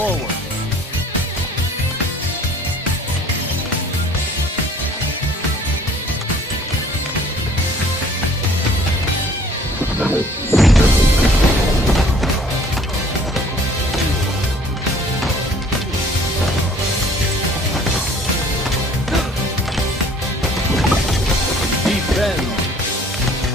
forward. Defend.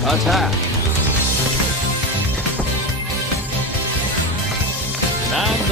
Attack.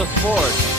The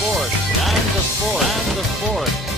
Fort. Man the fort. Man the fort.